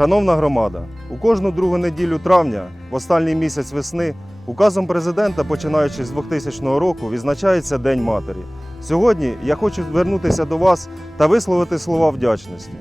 Шановна громада, у кожну другу неділю травня, в останній місяць весни, указом президента, починаючи з 2000 року, відзначається День Матері. Сьогодні я хочу звернутися до вас та висловити слова вдячності.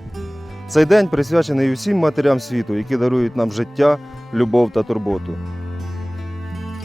Цей день присвячений усім матерям світу, які дарують нам життя, любов та турботу.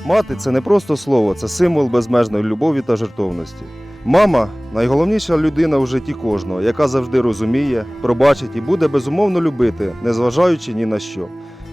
Мати це не просто слово, це символ безмежної любові та жертовності. Мама найголовніша людина у житті кожного, яка завжди розуміє, пробачить і буде безумовно любити, незважаючи ні на що.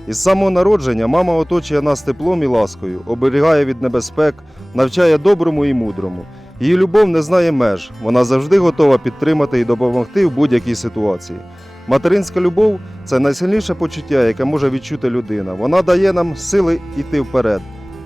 Із самого народження мама оточує нас теплом і ласкою, оберігає від небезпек, навчає доброму і мудрому. Її любов не знає меж, вона завжди готова підтримати і допомогти в будь-якій ситуації. Материнська любов це найсильніше почуття, яке може відчути людина. Вона дає нам сили йти вперед,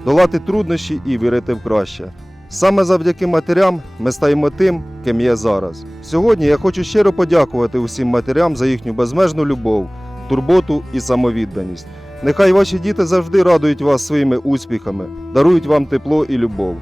долати труднощі і вірити в краще. Саме завдяки матерям ми стаємо тим, ким є зараз. Сьогодні я хочу щиро подякувати усім матерям за їхню безмежну любов, турботу і самовідданість. Нехай ваші діти завжди радують вас своїми успіхами, дарують вам тепло і любов.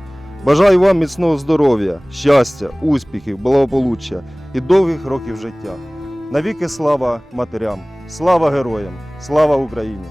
Бажаю вам міцного здоров'я, щастя, успіхів, благополуччя і довгих років життя. Навіки слава матерям, слава героям, слава Україні!